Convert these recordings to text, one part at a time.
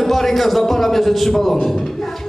Wybieramy pary, każda para bierze trzy balony.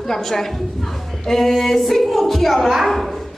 Dobrze. E, Zygmunt Jola,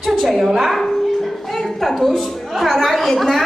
ciocia Jola, e, tatuś, para jedna,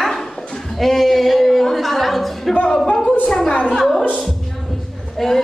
e, Bo, Bogusia Mariusz, e,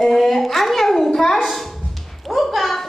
e, Ania Łukasz,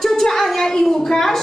ciocia Ania i Łukasz,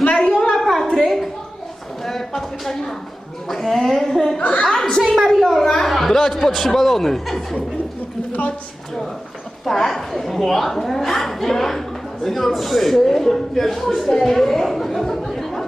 Mariola Patryk, e, Andrzej Mariola, Brać po trzy balony. tak. Trzy, cztery.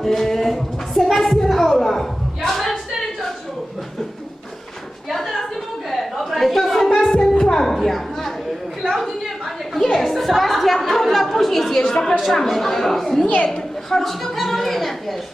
E, Sebastian Ola. Ja mam cztery ciociu! Ja teraz nie mogę! Dobra, E, To Sebastian Klaudia. Klaudii nie ma, nie Jest, Sebastian, trudno później zjesz, zapraszamy. Nie, chodź. Do Karoliny wiesz.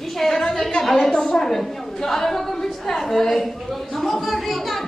Dzisiaj Weronika. Ale to pary. No ale mogą być te. No mogę, że i tak.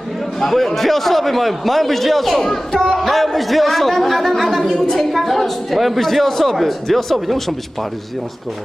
Bo Dwie osoby mają, mają być dwie osoby. To Mają być dwie osoby. Adam, Adam, Adam nie ucieka. Chodź. Mają być dwie osoby. Dwie osoby, nie muszą być pary związkowe.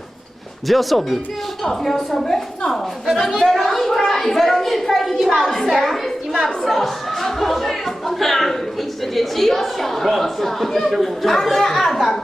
Dwie osoby. Dwie osoby? No. Weronika, Weronika i Marcia. I Marcel. Idźcie dzieci. Ania Adam.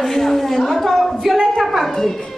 E, No to Wioleta Patryk.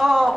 O.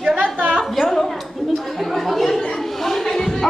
Violeta. Wiolu.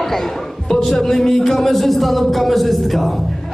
Okej. Potrzebny mi kamerzysta lub kamerzystka.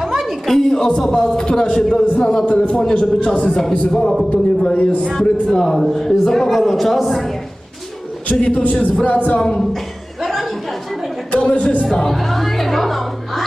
A Monika. I osoba, która się do- zna na telefonie, żeby czasy zapisywała, bo to nie jest sprytna, jest zabawa na czas. Czyli tu się zwracam, Weronika, ty będziesz. kamerzysta.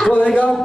Kolega?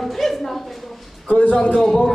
Koleżanka obok?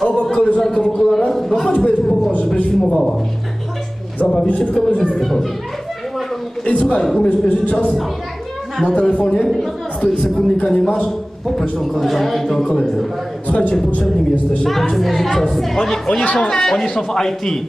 Obok koleżanka w okularach? No chodź, będziesz pomożesz, będziesz filmowała. Zabawisz się w kamerzystkę, chodź. I słuchaj, umiesz mierzyć czas? Na telefonie? Sto- Sekundnika nie masz? Poproś tą koleżankę i tą kolegę. Słuchajcie, potrzebni mi jesteście, będziecie mierzyć czas. Oni, oni, są, oni są w IT.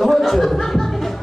No chodźcie.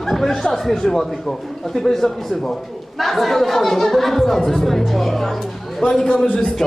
No będziesz czas mierzyła tylko, a ty będziesz zapisywał. Na telefonie, no bo nie poradzę sobie. Pani kamerzystka.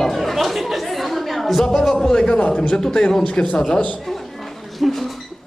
Zabawa polega na tym, że tutaj rączkę wsadzasz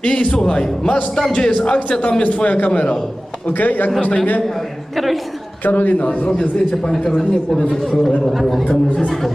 i słuchaj, masz tam, gdzie jest akcja, tam jest twoja kamera. Okej? Jak masz na imię? Karolina. Karolina. Zrobię zdjęcie pani Karolinie, powiem, że to była kamerzystka.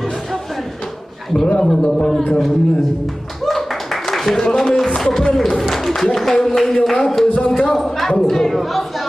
Brawo dla pani Karoliny. Kiedy mamy stoperów. Jak mają na imię ona? Koleżanka? Halo, halo.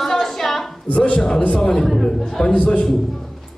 Zosia. Zosia, ale sama nie powie. Pani Zosiu.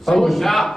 Halo? Zosia.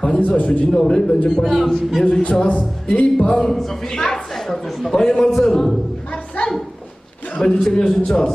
Pani Zosiu, dzień dobry. Będzie pani mierzyć czas. I pan... Panie Marcelu, Marcel. będziecie mierzyć czas.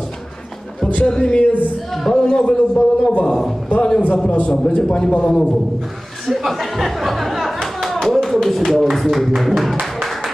Potrzebny mi jest balonowy lub balonowa. Panią zapraszam. Będzie pani balonową. Łatwo by się dało z niego.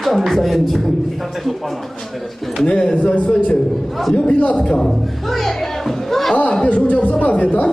Tam zajęcie. Tamtego pana. Tego. Nie, za- słuchajcie. Jubilatka. Tu. A, bierze udział w zabawie, tak?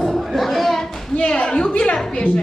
Nie. Nie, jubilat bierze.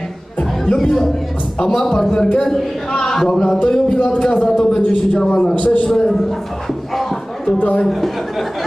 Jubilat. A ma partnerkę? Dobra, to jubilatka za to będzie siedziała na krześle. Tutaj.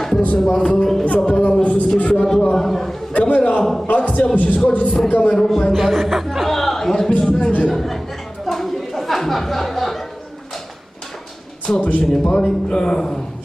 Proszę bardzo, zapalamy wszystkie światła. Kamera, akcja, musisz chodzić z tą kamerą, pamiętaj. Masz być wszędzie. Co tu się nie pali?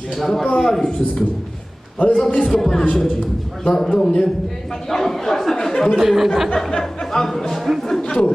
Ech, Zapali wszystko. Ale za blisko pani siedzi. Da, do mnie. Tu.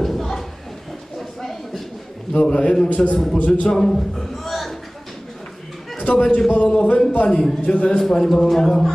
Dobra, jedno krzesło pożyczam. Kto będzie balonowym? Pani. Gdzie to jest pani balonowa?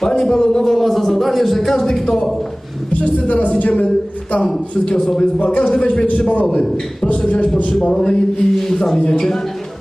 Pani balonowa ma za zadanie, że każdy kto... Wszyscy teraz idziemy tam, wszystkie osoby. Każdy weźmie trzy balony. Proszę wziąć po trzy balony i, i tam idziecie.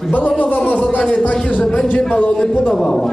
Balonowa ma zadanie takie, że będzie balony podawała.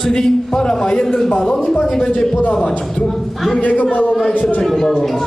Czyli para ma jeden balon i pani będzie podawać dru drugiego balona i trzeciego balona.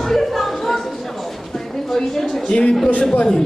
I proszę pani,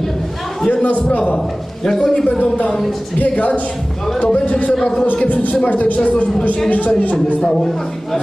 jedna sprawa. Jak oni będą tam biegać, to będzie trzeba troszkę przytrzymać te krzesło, żeby tu się nieszczęście nie stało,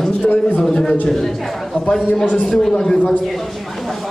żeby telewizor nie lecieli. A pani nie może z tyłu nagrywać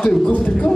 tyłków, tylko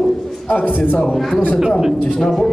akcję całą. Proszę tam gdzieś na bok.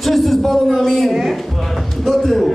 Wszyscy z balonami do tyłu.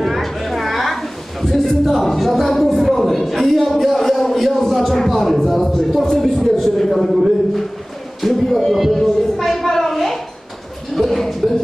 Wszyscy tam, na tamtą stronę. I ja, ja, ja, ja oznaczam pary. Zaraz. Kto chce być pierwszy ręka do góry? Jubilat na pewno jest. Pani balony?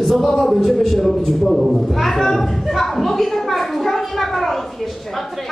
Zabawa będziemy się robić w balonach. Pano, pa, mówię do panu,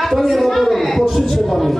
To nie ma problemu, po trzy trzeba mieć.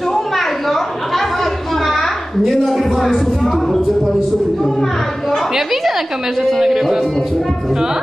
Tu mają, a ma, Nie nagrywamy sufitu, bo chce pani sufit tu nagrywać. mają, Ja widzę na kamerze, co Tak, zobaczymy. No,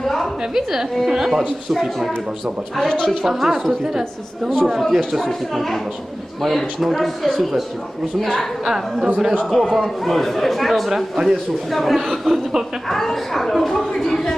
mają. ja widzę. Patrz, sufit nagrywasz, zobacz. Widzisz, trzy czwarte Aha, to sufitu. teraz jest, dobra. Sufit, jeszcze sufit nagrywasz. Mają być nogi i sylwetki. Rozumiesz? A, dobra. Rozumiesz? Głowa, nogi, Dobra. a nie sufit.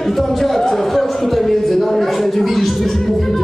I tam gdzie akcja, chodź tutaj między nami, wszędzie widzisz, tu już mówię, gdzie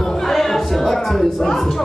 akcja, akcja jest akcja.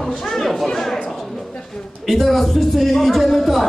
I teraz wszyscy idziemy tam.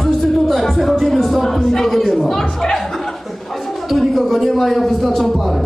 Wszyscy tutaj, przechodzimy stąd, tu nikogo nie ma. Tu nikogo nie ma, ja wyznaczam parę.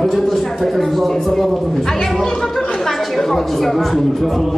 Będzie to taka za- zabawa do A jak nie, to tu nie macie chodź, zobacz. Zagłośnij mikrofon, no.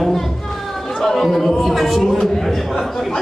Kolego, przyciszymy.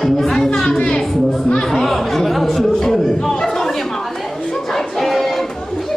Raz, dwa, trzy, raz, raz, raz, raz, dwa, trzy, cztery.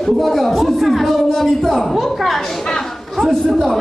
Uwaga, wszyscy z balonami tam. Łukasz, Wszyscy tam.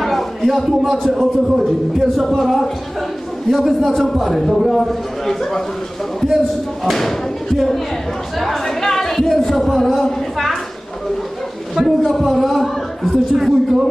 Ja tłumaczę o co chodzi. Pierwsza para. Ja wyznaczam pary, dobra? Pierwsza, a, pier, pierwsza para. Druga para. Jesteście dwójką.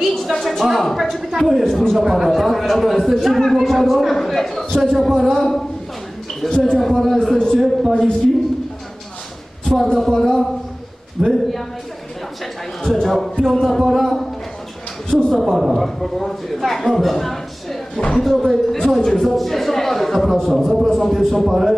idź do trzeciego, A, tam... tu jest druga para, tak? Dobra, jesteście drugą parą. Trzecia para. Trzecia para jesteście, paniski. Czwarta para. Wy? Trzecia. Piąta para. Szósta para. Dobra. I tutaj, słuchajcie, za- zapraszam, zapraszam pierwszą parę.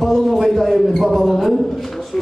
Balonowej dajemy dwa balony.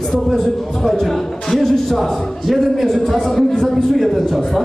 Stoperzy, słuchajcie, mierzysz czas. Jeden mierzy czas, a drugi zapisuje ten czas, tak?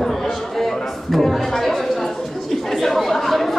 No.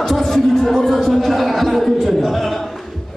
Czas się liczy od zaczęcia do zakończenia.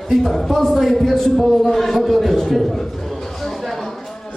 I tak, pan staje pierwszy balon na, na klateczkę.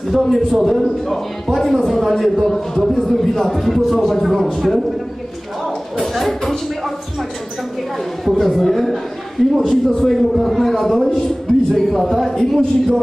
I do mnie przodem. Pani ma zadanie do, do bilatki, pocałować w rączkę. Musimy otrzymać, żeby tam pokazuje i musi do swojego partnera dojść, bliżej klata i musi go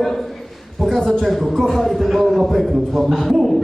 pokazać jak go kocha i ten balon ma pęknąć. Bum!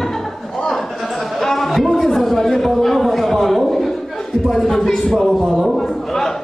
Drugie zadanie, balonowa na balon i pani będzie trzymała balon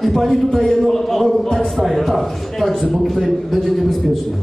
i pani tutaj jedną nogą tak staje, tak, tak, że bo tutaj będzie niebezpiecznie.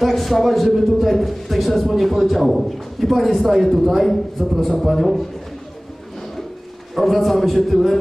Tak stawać, żeby tutaj te krzesło nie poleciało. I pani staje tutaj, zapraszam panią. Odwracamy się tyłem,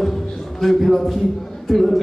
do bilatki, tyłem.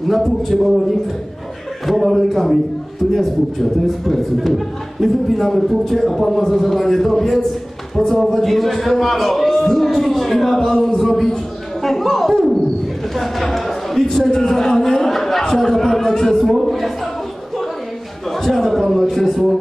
Na punkcie balonik, dwoma rękami. Tu nie jest punkcie, to jest plecy. Tu. I wypinamy punkcie, a pan ma za zadanie dobiec, pocałować rączkę, wrócić i ma balon zrobić. Bum! I trzecie zadanie, siada pan na krzesło. Siada pan na krzesło.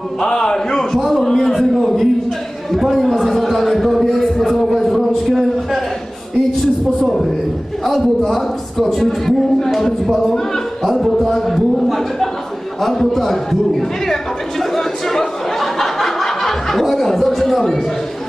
Balon między nogi i pani ma za zadanie dobiec, i trzy sposoby. Albo tak, skoczyć, bum, być balon, albo tak, bum, albo tak, bum. Nie wiem, czy to otrzymasz. Uwaga, zaczynamy.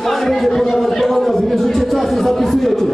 Pani będzie podawać balona, zmierzycie czas i zapisujecie.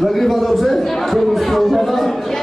Nagrywa dobrze? Sprawowana?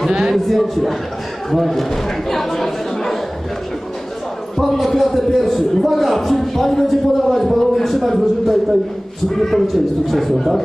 Zrobimy zdjęcie. Uwaga. Klatę pierwszy. Uwaga! Pani będzie podawać i trzymać go, żeby tutaj, tutaj, żeby nie polecieli z tym krzesłem, tak?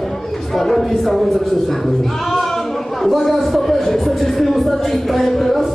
Tak, lepiej stanąć za krzesłem. proszę. Uwaga, stoperzy! Chcecie z tyłu stać i daję teraz?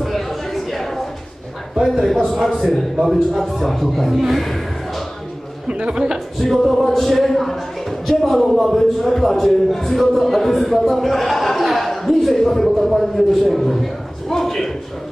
Pamiętaj, masz akcję. Ma być akcja tutaj. Dobra. Przygotować się. Gdzie balon ma być? Na klacie. Przygotować. A ty jest klata? Niżej trochę, bo tam pani nie dosięgnie.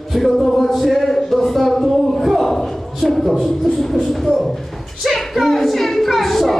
Przygotować się do startu. Hop! Szybko, szybko, szybko, szybko. Szybko, szybko, szybko.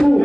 Bum.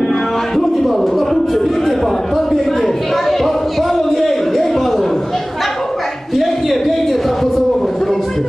Drugi balon, na punkcie. Biegnie pan, pan biegnie. Ba balon jej, jej balon. Na kupę. Biegnie, biegnie tam pocałować rączkę.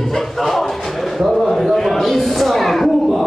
Dawaj, dawaj. I strzał, buma.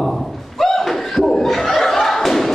Bum.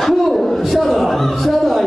Bum. Siadaj, siadaj.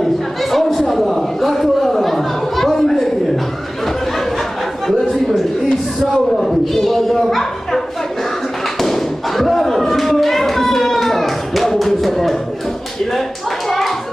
On siada, na kolana. Pani biegnie. Lecimy. I strzał ma być. Uwaga. Brawo, dziękuję, zapisujemy czas. Brawo, pierwsza para. Ile?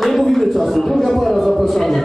Nie mówimy czasu. Druga para zapraszamy.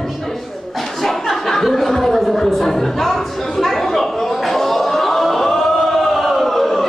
Druga para zapraszamy.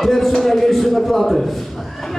Pierwszy najmniejszy na klatę.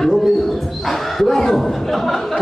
Lubię. Brawo!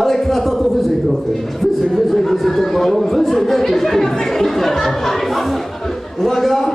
Ale klata to wyżej trochę. Wyżej, wyżej, wyżej ten balon. Wyżej, klata. Uwaga!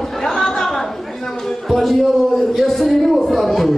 Pani Jolo, jeszcze nie było startu.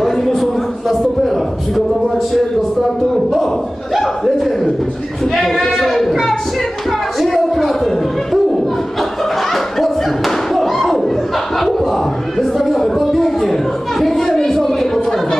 Pani muszą na stoperach przygotować się do startu. O! Jedziemy! Szybko, Szybko, poczekajmy. szybko, I okratę! Pół! Mocno! No! Pupa! Wystawiamy, pan biegnie! Biegniemy żonkę po całym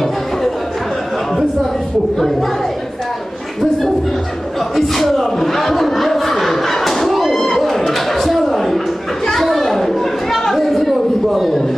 Wystawić pupkę. Wystaw. I strzelamy mocno! Pół! Daj! Siadaj! Siadaj! Między nogi balon!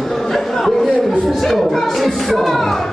Biegniemy, szybko!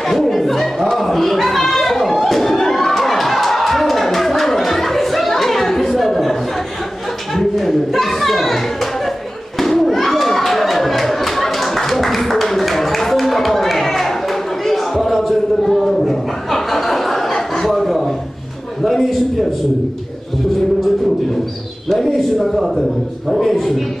Klatę. Najmniejszy.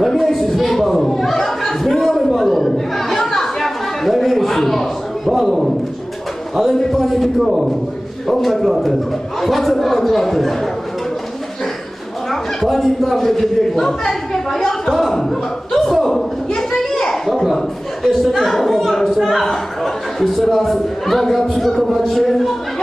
Najmniejszy, zmień balon. Zmieniamy balon. Najmniejszy. Balon. Ale nie pani, tylko on. On na klatę. Facet na klatę. Pani tam będzie biegła. Tam! Stop! Jeszcze nie. Dobra, jeszcze no dobra, jeszcze raz. Jeszcze raz. Uwaga, przygotować się.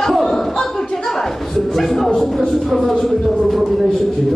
Hop! Odwróć się, dawaj. Szybko, szybko, szybko, szybko, zobaczymy to zrobi najszybciej, to!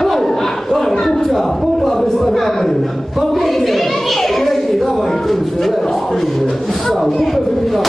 Bum! Dobra, pupcia, pupa wystawiamy. Pan biegnie! Biegnie, dawaj, kurczę, lecz, kurczę. I strzał, pupę wypinamy.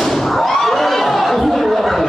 Lecz, łapać.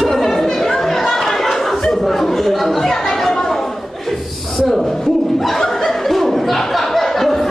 Siadaj. Co za ciągle? Strzela. Bum! Bum! Bum! Jest!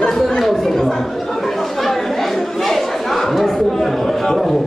Następna osoba. Następna. Brawo.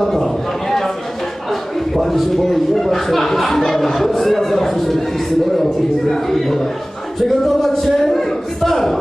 Klata. Pani się boi, nie bać się. Pierwszy raz zawsze się boją. Przygotować się. Start!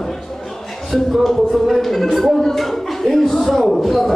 Szybko, po co najmniej. I strzał. Klata.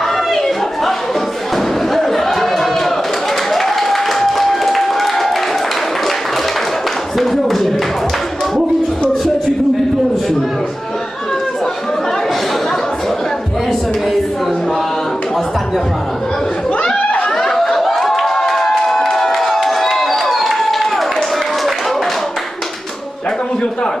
Jak to mówią tak?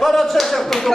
Para trzecia, kto to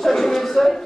Trzecie miejsce?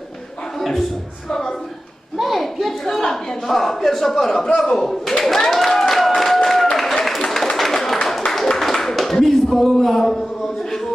Nie, pierwsza pierwsza. A, pierwsza para, brawo! Mistrz balona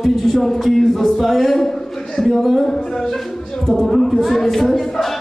50 zostaje. Zmianę. Kto to był pierwsze miejsce?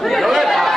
Violeta